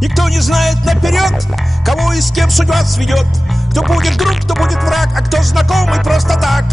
Никто не знает наперед, кого и с кем судьба сведет. Кто будет друг, кто будет враг, а кто знакомый просто так.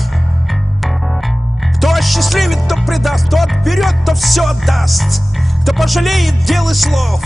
Кто осчастливит, кто предаст, кто отберет, то все отдаст. Кто пожалеет дел и слов,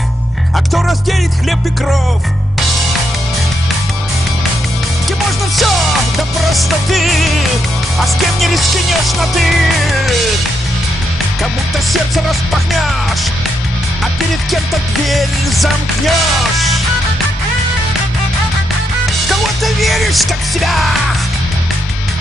а кто разделит хлеб и кров. Где можно все, да просто ты, а с кем не рискнешь на ты. Кому-то сердце распахнешь, а перед кем-то дверь замкнешь. Кого-то веришь, как себя,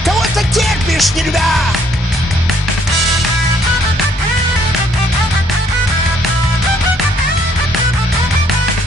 кого-то терпишь, не любя.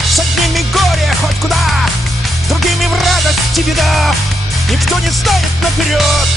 С одними горе хоть куда, другими в радости беда. Никто не знает наперед,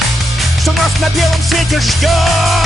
что нас на белом свете ждет.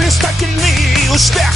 Блистательный успех,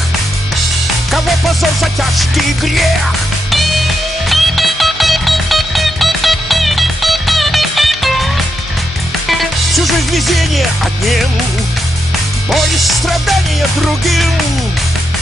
кого позор за тяжкий грех. Всю жизнь везение одним, боль и страдания другим.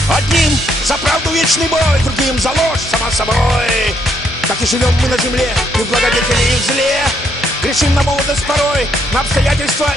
Одним за правду вечный бой, другим за ложь сама собой. Так и живем мы на земле, и в благодетели, и в зле. Грешим на молодость порой, на обстоятельства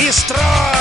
и строй.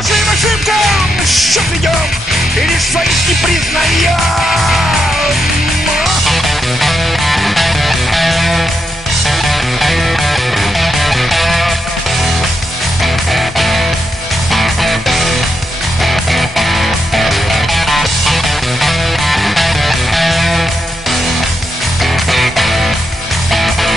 Shimmy, shimmy, shimmy, shimmy,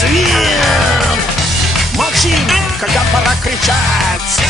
язвим Молчим, когда пора кричать.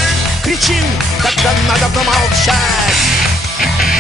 Кричим, когда надо помолчать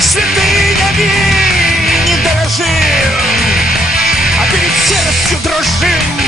Святынями не дорожим. А перед серостью дрожим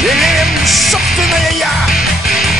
Лелеем собственное я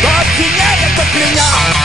То обвиняя, то кляня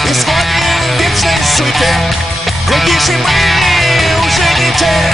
Исходим в вечной суете Глядишь, и мы уже не те.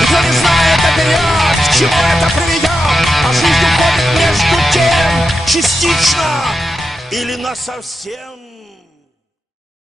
Никто не знает наперед, к чему это приведет А жизнь уходит между тем Частично или насовсем